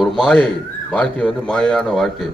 ஒரு மாயை வாழ்க்கை வந்து மாயையான வாழ்க்கை.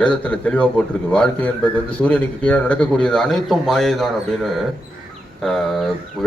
வேதத்தில் தெளிவாக போட்டிருக்கு. வாழ்க்கை என்பது வந்து சூரியனுக்கு கீழே நடக்கக்கூடியது அனைத்தும் மாயை தான் அப்படின்னு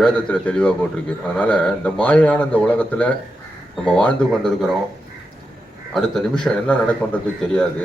வேதத்தில் தெளிவாக போட்டிருக்கு. அதனால் இந்த மாயையான இந்த உலகத்தில் நம்ம வாழ்ந்து கொண்டிருக்கிறோம். அடுத்த நிமிஷம் என்ன நடக்குன்றது தெரியாது.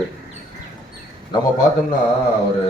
நம்ம பார்த்தோம்னா ஒரு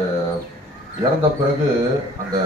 இறந்த பிறகு அந்த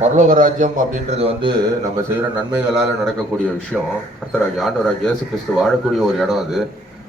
பரலோகராஜ்யம் அப்படின்றது வந்து நம்ம செய்கிற நன்மைகளால் நடக்கக்கூடிய விஷயம். கர்த்தராகி ஆண்டவராகி இயேசு கிறிஸ்து வாழக்கூடிய ஒரு இடம் அது.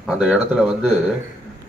அந்த இடத்துல வந்து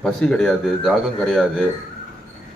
பசி கிடையாது தாகம் கிடையாது.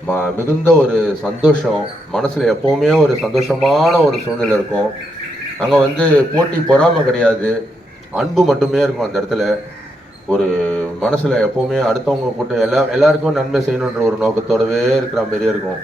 ம மிகுந்த ஒரு சந்தோஷம். மனசில் எப்போவுமே ஒரு சந்தோஷமான ஒரு சூழ்நிலை இருக்கும். அங்கே வந்து போட்டி பொறாமை கிடையாது. அன்பு மட்டுமே இருக்கும் அந்த இடத்துல. ஒரு மனசில் எப்போவுமே அடுத்தவங்க போட்டு எல்லா எல்லாருக்கும் நன்மை செய்யணுன்ற ஒரு நோக்கத்தோடவே இருக்கிற மாதிரியே இருக்கும்.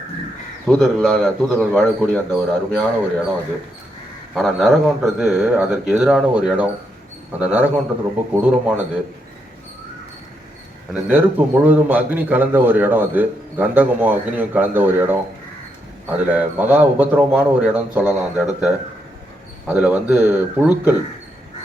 தூதர்களால் தூதர்கள் வாழக்கூடிய அந்த ஒரு அருமையான ஒரு இடம் அது. ஆனால் நரகம்ன்றது அதற்கு எதிரான ஒரு இடம். அந்த நரகம்ன்றது ரொம்ப கொடூரமானது. அந்த நெருப்பு முழுவதும் அக்னி கலந்த ஒரு இடம் அது. கந்தகமும் அக்னியும் கலந்த ஒரு இடம். அதில் மகா உபத்திரவமான ஒரு இடம்னு சொல்லலாம் அந்த இடத்த. அதில் வந்து புழுக்கள்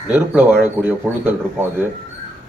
நெருப்பில் வாழக்கூடிய புழுக்கள் இருக்கும் அது.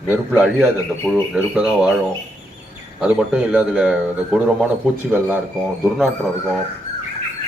நெருப்பில் அழியாது அந்த புழு நெருப்பில் தான் வாழும். அது மட்டும் இல்லை அதில் இந்த கொடூரமான பூச்சிகள்லாம் இருக்கும் துர்நாற்றம் இருக்கும்.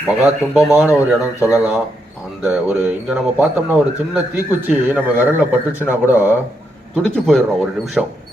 மகா துன்பமான ஒரு இடம்னு சொல்லலாம். அந்த ஒரு இங்கே நம்ம பார்த்தோம்னா ஒரு சின்ன தீக்குச்சி நம்ம விரலில் பட்டுச்சுன்னா கூட துடிச்சு போயிடுறோம் ஒரு நிமிஷம்.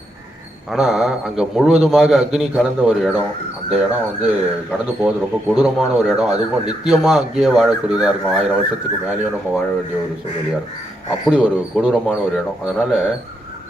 ஆனால் அங்கே முழுவதுமாக அக்னி கலந்த ஒரு இடம். அந்த இடம் வந்து கடந்து போவது ரொம்ப கொடூரமான ஒரு இடம். அதுவும் நித்தியமாக அங்கேயே வாழக்கூடியதாக இருக்கும். ஆயிரம் வருஷத்துக்கு மேலேயும் நம்ம வாழ வேண்டிய ஒரு சூழ்நிலையாக இருக்கும். அப்படி ஒரு கொடூரமான ஒரு இடம். அதனால்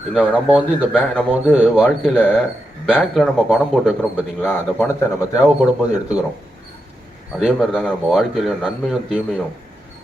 இந்த நம்ம வந்து இந்த பேங்க் நம்ம வந்து வாழ்க்கையில் பேங்க்கில் நம்ம பணம் போட்டு வைக்கிறோம் பார்த்தீங்களா அந்த பணத்தை நம்ம தேவைப்படும் போது எடுத்துக்கிறோம். அதே மாதிரி தாங்க நம்ம வாழ்க்கையிலையும் நன்மையும் தீமையும்.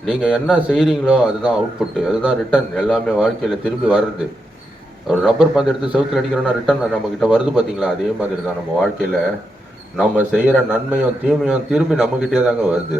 நீங்கள் என்ன செய்கிறீங்களோ அதுதான் அவுட்புட்டு அதுதான் ரிட்டர்ன் எல்லாமே வாழ்க்கையில் திரும்பி வர்றது. ஒரு ரப்பர் பந்து எடுத்து செவுத்துல அடிக்கிறோம்னா ரிட்டர்ன் நம்ம கிட்ட வருது பார்த்தீங்களா அதே மாதிரி தான் நம்ம வாழ்க்கையில் நம்ம செய்கிற நன்மையும் தீமையும் திரும்பி நம்மக்கிட்டே தாங்க வருது.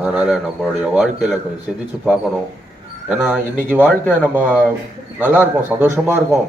அதனால் நம்மளுடைய வாழ்க்கையில் கொஞ்சம் சிந்திச்சு பார்க்கணும். ஏன்னா இன்னைக்கு வாழ்க்கை நம்ம நல்லா இருக்கும் இருக்கும்.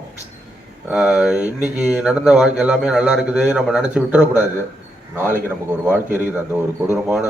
இன்றைக்கி இன்னைக்கு நடந்த வாழ்க்கை எல்லாமே நல்லா இருக்குது நம்ம நினச்சி விட்டுறக்கூடாது. நாளைக்கு நமக்கு ஒரு வாழ்க்கை இருக்குது அந்த ஒரு கொடூரமான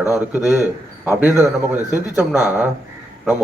இடம் இருக்குது அப்படின்றத நம்ம கொஞ்சம் சிந்திச்சோம்னா நம்ம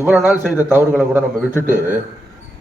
இவ்வளோ நாள் செய்த தவறுகளை கூட நம்ம விட்டுட்டு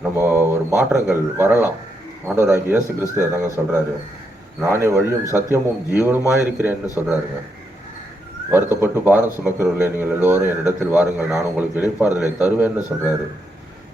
நம்ம ஒரு மாற்றங்கள் வரலாம். ஆண்டவராக இயேசு கிறிஸ்து தாங்க சொல்கிறாரு நானே வழியும் சத்தியமும் ஜீவனுமாக இருக்கிறேன்னு சொல்கிறாருங்க வருத்தப்பட்டு பாரம் சுமக்கிறவர்களே நீங்கள் எல்லோரும் என்னிடத்தில் வாருங்கள் நான் உங்களுக்கு இளைப்பாறுதலை தருவேன்னு சொல்கிறாரு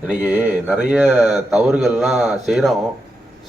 இன்னைக்கு நிறைய தவறுகள்லாம் செய்கிறோம்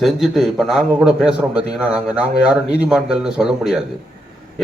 செஞ்சுட்டு இப்போ நாங்கள் கூட பேசுகிறோம் பார்த்தீங்கன்னா நாங்கள் நாங்கள் யாரும் நீதிமான்கள்னு சொல்ல முடியாது.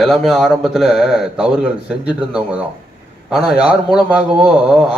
எல்லாமே ஆரம்பத்தில் தவறுகள் செஞ்சுட்டு இருந்தவங்க தான். ஆனால் யார் மூலமாகவோ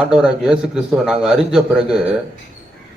ஆண்டவராக இயேசு கிறிஸ்துவை நாங்கள் அறிஞ்ச பிறகு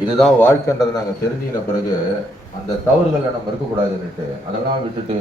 இதுதான் வாழ்க்கைன்றதை நாங்கள் தெரிஞ்சுக்கின பிறகு அந்த தவறுகளை நம்ம இருக்கக்கூடாதுன்னுட்டு அதெல்லாம் விட்டுட்டு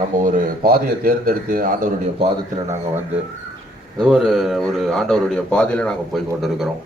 நம்ம ஒரு பாதையை தேர்ந்தெடுத்து ஆண்டவருடைய பாதத்தில் நாங்கள் வந்து ஏதோ ஒரு ஒரு ஆண்டவருடைய பாதையில் நாங்கள் போய் கொண்டு இருக்கிறோம்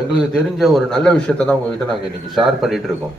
எங்களுக்கு தெரிஞ்ச ஒரு நல்ல விஷயத்தை தான் உங்ககிட்ட நாங்கள் இன்றைக்கி ஷேர் பண்ணிகிட்டு இருக்கோம்.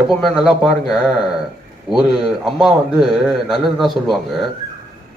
எப்பவுமே நல்லா பாருங்கள் ஒரு அம்மா வந்து நல்லது தான் சொல்லுவாங்க.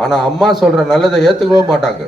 ஆனால் அம்மா சொல்கிற நல்லதை ஏற்றுக்கவே மாட்டாங்க.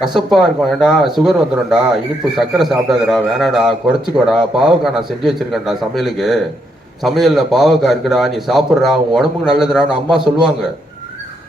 கசப்பாக இருக்கும். ஏண்டா சுகர் வந்துடும்டா இனிப்பு சர்க்கரை சாப்பிடாதடா. வேணாடா குறைச்சிக்கோடா. பாவக்காய் நான் செஞ்சு வச்சிருக்கேன்டா சமையலுக்கு. சமையலில் பாவக்காய் இருக்குடா. நீ சாப்பிட்றா. உன் உடம்புக்கு நல்லதுடான்னு அம்மா சொல்லுவாங்க.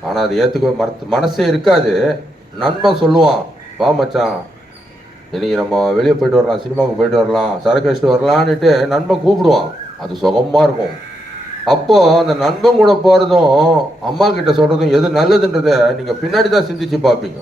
ஆனால் அதை ஏற்றுக்க மறத்து மனசே இருக்காது. நண்பன் சொல்லுவான். வா மச்சான். இன்னைக்கு நம்ம வெளியே போயிட்டு வரலாம். சினிமாவுக்கு போயிட்டு வரலாம். சரக்கு வச்சுட்டு வரலான்னுட்டு நண்பன் கூப்பிடுவான். அது சுகமாக இருக்கும். அப்போது அந்த நண்பன் கூட போகிறதும் அம்மா கிட்ட சொல்கிறதும் எது நல்லதுன்றதை நீங்கள் பின்னாடி தான் சிந்திச்சு பார்ப்பீங்க.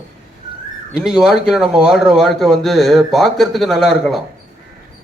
இன்னைக்கு வாழ்க்கையில் நம்ம வாழ்கிற வாழ்க்கை வந்து பார்க்கறதுக்கு நல்லா இருக்கலாம்.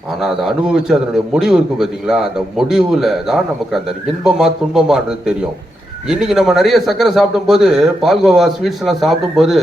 ஆனால் அதை அனுபவித்து அதனுடைய முடிவு இருக்குது பார்த்தீங்களா அந்த முடிவில் தான் நமக்கு அந்த இன்பமாக துன்பமானது தெரியும். இன்றைக்கி நம்ம நிறைய சர்க்கரை சாப்பிடும்போது பால்கோவா ஸ்வீட்ஸ்லாம் சாப்பிடும்போது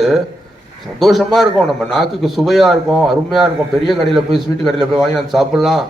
சந்தோஷமாக இருக்கும். நம்ம நாக்குக்கு சுவையாக இருக்கும் அருமையாக இருக்கும். பெரிய கடையில் போய் ஸ்வீட்டு கடையில் போய் வாங்கி அதை சாப்பிட்லாம்.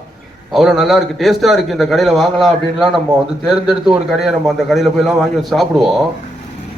அவ்வளோ நல்லா இருக்குது டேஸ்ட்டாக இருக்குது இந்த கடையில் வாங்கலாம் அப்படின்லாம் நம்ம வந்து தேர்ந்தெடுத்து ஒரு கடையை நம்ம அந்த கடையில் போய்லாம் வாங்கி வந்து சாப்பிடுவோம்.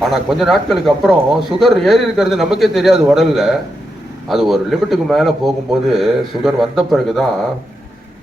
ஆனால் கொஞ்ச நாட்களுக்கு அப்புறம் சுகர் ஏறி இருக்கிறது நமக்கே தெரியாது உடல்ல. அது ஒரு லிமிட்டுக்கு மேலே போகும்போது சுகர் வந்த பிறகு தான்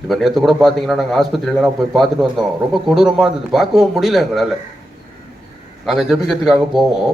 இப்போ நேற்று கூட பார்த்தீங்கன்னா நாங்கள் ஆஸ்பத்திரியிலலாம் போய் பார்த்துட்டு வந்தோம். ரொம்ப கொடூரமாக இருந்தது. பார்க்கவும் முடியல எங்களால். நாங்கள் ஜெபிக்கிறதுக்காக போவோம்.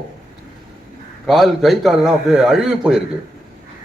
கால் கை கால்லாம் அப்படியே அழுகி போயிருக்கு.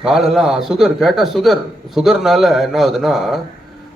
காலெல்லாம் சுகர் கேட்டால் சுகர் சுகர்னால என்ன ஆகுதுன்னா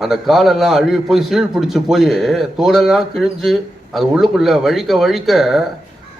அந்த காலெல்லாம் அழுகி போய் சீழ் பிடிச்சி போய் தோலெல்லாம் கிழிஞ்சு அது உள்ளுக்குள்ளே வழிக்க வழிக்க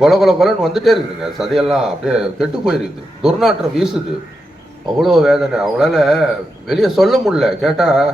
கொல கொல கொலன்னு வந்துட்டே இருக்குதுங்க. சதையெல்லாம் அப்படியே கெட்டு போயிருக்குது. துர்நாற்றம் வீசுது. அவ்வளோ வேதனை. அவங்களால வெளியே சொல்ல முடியல. கேட்டால்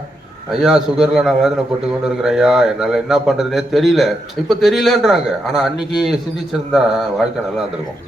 ஐயா சுகரில் நான் வேதனைப்பட்டு கொண்டு இருக்கிறேன் ஐயா. என்னால் என்ன பண்ணுறதுனே தெரியல. இப்போ தெரியலன்றாங்க. ஆனால் அன்னைக்கு சிந்திச்சிருந்தா வாழ்க்கை நல்லா இருந்திருக்கும்.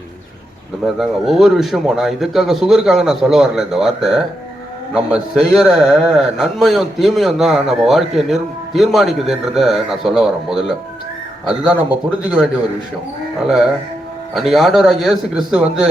இந்த மாதிரி தாங்க. ஒவ்வொரு விஷயமும் நான் இதுக்காக சுகருக்காக நான் சொல்ல வரல இந்த வார்த்தை. நம்ம செய்கிற நன்மையும் தீமையும் தான் நம்ம வாழ்க்கையை நிர் தீர்மானிக்குதுன்றதை நான் சொல்ல வரேன் முதல்ல. அதுதான் நம்ம புரிஞ்சுக்க வேண்டிய ஒரு விஷயம். அதனால் அன்னைக்கு ஆண்டவராக இயேசு கிறிஸ்து வந்து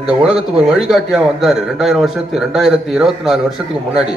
இந்த உலகத்துக்கு ஒரு வழிகாட்டியாக வந்தார். ரெண்டாயிரம் வருஷத்து ரெண்டாயிரத்தி இருபத்தி நாலு வருஷத்துக்கு முன்னாடி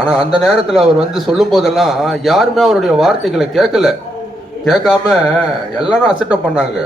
ஆனால் அந்த நேரத்தில் அவர் வந்து சொல்லும் போதெல்லாம் யாருமே அவருடைய வார்த்தைகளை கேட்கல. கேட்காம எல்லாரும் அசட்டம் பண்ணாங்க.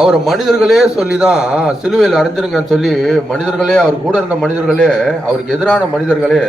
அவர் மனிதர்களே சொல்லி தான் சிலுவையில் அறிஞ்சிருங்கன்னு சொல்லி மனிதர்களே அவர் கூட இருந்த மனிதர்களே அவருக்கு எதிரான மனிதர்களே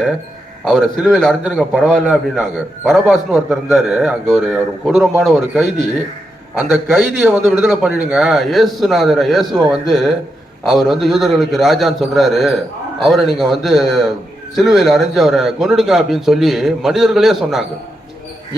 அவரை சிலுவையில் அறிஞ்சிருங்க பரவாயில்ல அப்படின்னாங்க. பரபாஸ்னு ஒருத்தர் இருந்தார். அங்கே ஒரு ஒரு கொடூரமான ஒரு கைதி. அந்த கைதியை வந்து விடுதலை பண்ணிடுங்க. இயேசுநாதரை இயேசுவை வந்து அவர் வந்து யூதர்களுக்கு ராஜான்னு சொல்கிறாரு அவரை நீங்கள் வந்து சிலுவையில் அரைஞ்சு அவரை கொன்னுடுங்க அப்படின்னு சொல்லி மனிதர்களே சொன்னாங்க.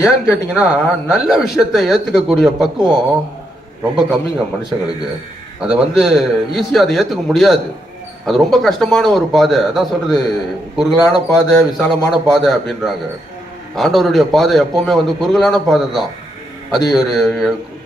ஏன்னு கேட்டிங்கன்னா நல்ல விஷயத்தை ஏற்றுக்கக்கூடிய பக்குவம் ரொம்ப கம்மிங்க மனுஷங்களுக்கு. அதை வந்து ஈஸியாக அதை ஏற்றுக்க முடியாது. அது ரொம்ப கஷ்டமான ஒரு பாதை. அதான் சொல்றது குறுகலான பாதை விசாலமான பாதை அப்படின்றாங்க. ஆண்டவருடைய பாதை எப்பவுமே வந்து குறுகலான பாதை தான். அது ஒரு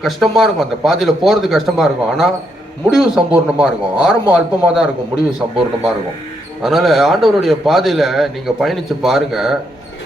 கஷ்டமா இருக்கும். அந்த பாதையில போறது கஷ்டமா இருக்கும். ஆனா முடிவு சம்பூர்ணமா இருக்கும். ஆரம்பம் அல்பமா தான் இருக்கும். முடிவு சம்பூர்ணமா இருக்கும். அதனால ஆண்டவருடைய பாதையில நீங்க பயணிச்சு பாருங்க.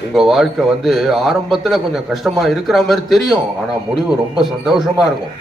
உங்க வாழ்க்கை வந்து ஆரம்பத்துல கொஞ்சம் கஷ்டமா இருக்கிற மாதிரி தெரியும். ஆனா முடிவு ரொம்ப சந்தோஷமா இருக்கும்.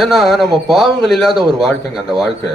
ஏன்னா நம்ம பாவங்கள் இல்லாத ஒரு வாழ்க்கைங்க அந்த வாழ்க்கை.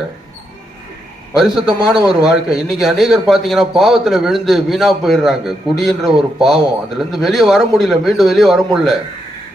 பரிசுத்தமான ஒரு வாழ்க்கை. இன்னைக்கு அநேகர் பார்த்தீங்கன்னா பாவத்தில் விழுந்து வீணா போயிடுறாங்க. குடின்ற ஒரு பாவம். அதுலேருந்து வெளியே வர முடியல. மீண்டும் வெளியே வர முடியல.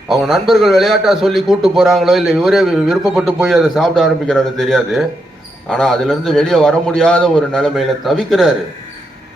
அவங்க நண்பர்கள் விளையாட்டாக சொல்லி கூட்டு போகிறாங்களோ இல்லை இவரே வி- விருப்பப்பட்டு போய் அதை சாப்பிட ஆரம்பிக்கிறாரு தெரியாது. ஆனால் அதுலேருந்து வெளியே வர முடியாத ஒரு நிலைமையில தவிக்கிறாரு.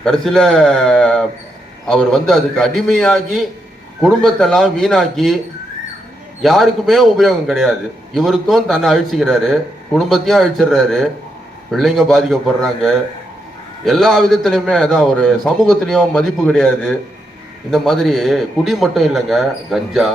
கடைசியில் அவர் வந்து அதுக்கு அடிமையாகி குடும்பத்தெல்லாம் வீணாக்கி யாருக்குமே உபயோகம் கிடையாது. இவருக்கும் தன்னை அழிச்சிக்கிறாரு. குடும்பத்தையும் அழிச்சிடுறாரு. பிள்ளைங்க பாதிக்கப்படுறாங்க. எல்லா விதத்துலையுமே அதான் ஒரு சமூகத்திலையும் மதிப்பு கிடையாது. இந்த மாதிரி குடி மட்டும் இல்லைங்க கஞ்சா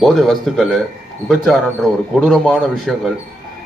போதை வஸ்துக்கள் விபச்சாரன்ற ஒரு கொடூரமான விஷயங்கள்.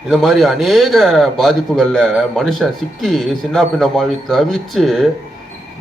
இந்த மாதிரி அநேக பாதிப்புகளில் மனுஷன் சிக்கி சின்ன பின்னமாகி தவிச்சு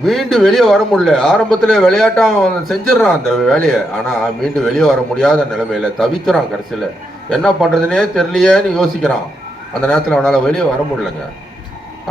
மீண்டும் வெளியே வர முடியல. ஆரம்பத்தில் விளையாட்டாக அவன் செஞ்சிடறான் அந்த வேலையை. ஆனால் மீண்டும் வெளியே வர முடியாத நிலைமையில் தவிக்கிறான் கடைசியில். என்ன பண்ணுறதுனே தெரியலையேன்னு யோசிக்கிறான். அந்த நேரத்தில் அவனால் வெளியே வர முடியலங்க.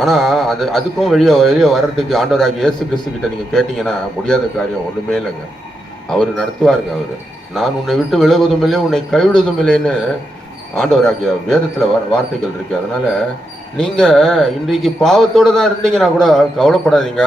ஆனால் அது அதுக்கும் வெளியே வெளியே வர்றதுக்கு ஆண்டவராக இயேசு கிறிஸ்து கிட்ட நீங்கள் கேட்டிங்கன்னா முடியாத காரியம் ஒன்றுமே இல்லைங்க. அவர் நடத்துவாருங்க அவர். நான் உன்னை விட்டு விலகுவதும் இல்லை உன்னை கைவிடுவதும் இல்லைன்னு ஆண்டவராகிய வேதத்தில் வர வார்த்தைகள் இருக்கு. அதனால் நீங்கள் இன்றைக்கு பாவத்தோடு தான் இருந்தீங்கன்னா கூட கவலைப்படாதீங்க.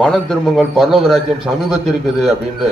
மனம் திரும்புங்கள் பரலோக ராஜ்யம் சமீபத்தில் இருக்குது அப்படின்னு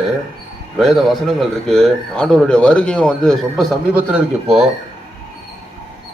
வேத வசனங்கள் இருக்குது ஆண்டவருடைய வருகையும் வந்து ரொம்ப சமீபத்தில் இருக்குது இப்போது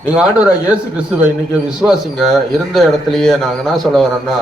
நீங்கள் ஆண்டவராக இயேசு கிறிஸ்துவை இன்றைக்கி விசுவாசிங்க இருந்த இடத்துலையே நாங்கள் என்ன சொல்ல வரோம்னா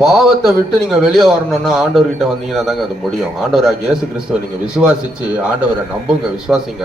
பாவத்தை விட்டு நீங்கள் வெளியே வரணும்னா ஆண்டவர்கிட்ட வந்தீங்கன்னா தாங்க அது முடியும். ஆண்டவராக இயேசு கிறிஸ்துவை நீங்கள் விசுவாசிச்சு ஆண்டவரை நம்புங்க விசுவாசிங்க.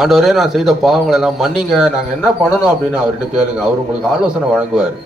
ஆண்டவரே நான் செய்த பாவங்கள் எல்லாம் மன்னிங்க. நாங்கள் என்ன பண்ணணும் அப்படின்னு அவர்கிட்ட கேளுங்க. அவர் உங்களுக்கு ஆலோசனை வழங்குவார்.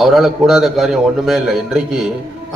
அவரால் கூடாத காரியம் ஒன்றுமே இல்லை. இன்றைக்கு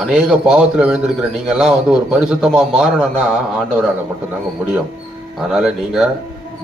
அநேக பாவத்தில் விழுந்திருக்கிற நீங்கள்லாம் வந்து ஒரு பரிசுத்தமாக மாறணும்னா ஆண்டவரால் மட்டும்தாங்க முடியும். அதனால் நீங்கள்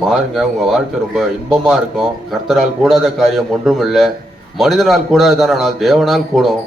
மாறுங்க. உங்கள் வாழ்க்கை ரொம்ப இன்பமாக இருக்கும். கர்த்தரால் கூடாத காரியம் ஒன்றும் இல்லை மனிதனால் கூடாதுதான் ஆனால் தேவனால் கூடும்.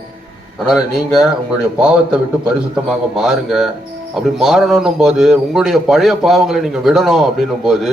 அதனால் நீங்கள் உங்களுடைய பாவத்தை விட்டு பரிசுத்தமாக மாறுங்க. அப்படி மாறணும் போது உங்களுடைய பழைய பாவங்களை நீங்கள் விடணும் அப்படின்னும் போது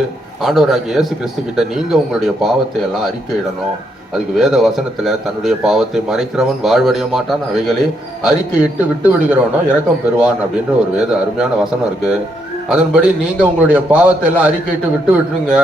ஆண்டவராகிய இயேசு கிறிஸ்து கிட்ட நீங்கள் உங்களுடைய பாவத்தை எல்லாம் அறிக்கையிடணும் அதுக்கு வேத வசனத்தில் தன்னுடைய பாவத்தை மறைக்கிறவன் வாழ்வடைய மாட்டான். அவைகளை அறிக்கையிட்டு விட்டு விடுகிறவனோ இறக்கம் பெறுவான். அப்படின்ற ஒரு வேத அருமையான வசனம் இருக்குது அதன்படி நீங்கள் உங்களுடைய பாவத்தை எல்லாம் அறிக்கையிட்டு விட்டு விட்டுருங்க.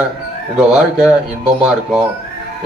உங்கள் வாழ்க்கை இன்பமாக இருக்கும்.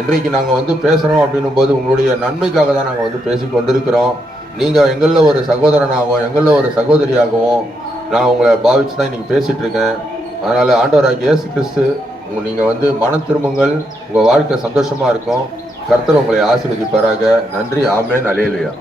இன்றைக்கு நாங்கள் வந்து பேசுகிறோம் அப்படின்னும் போது உங்களுடைய நன்மைக்காக தான் நாங்கள் வந்து பேசி கொண்டிருக்கிறோம். நீங்கள் எங்களில் ஒரு சகோதரனாகவும் எங்களில் ஒரு சகோதரியாகவும் நான் உங்களை பாவிச்சு தான் இன்றைக்கி பேசிகிட்ருக்கேன் இருக்கேன். அதனால ஆண்டவராகிய இயேசு கிறிஸ்து உங்கள் நீங்கள் வந்து மன திரும்புங்கள். உங்கள் வாழ்க்கை சந்தோஷமாக இருக்கும். கர்த்தர் உங்களை ஆசீர்வதிப்பாராக. நன்றி. ஆமேன். அலேலுயா